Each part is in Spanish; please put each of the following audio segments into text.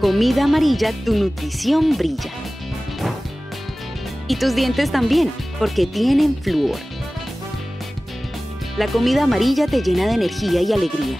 Comida amarilla, tu nutrición brilla. Y tus dientes también, porque tienen flúor. La comida amarilla te llena de energía y alegría.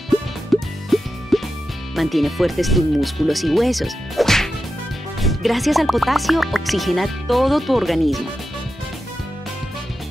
Mantiene fuertes tus músculos y huesos. Gracias al potasio, oxigena todo tu organismo.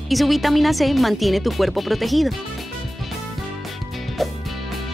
Y su vitamina C mantiene tu cuerpo protegido.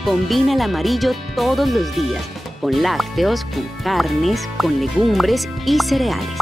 Combina el amarillo todos los días, con lácteos, con carnes, con legumbres y cereales.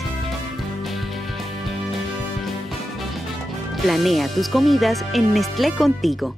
Planea tus comidas en Nestlé contigo.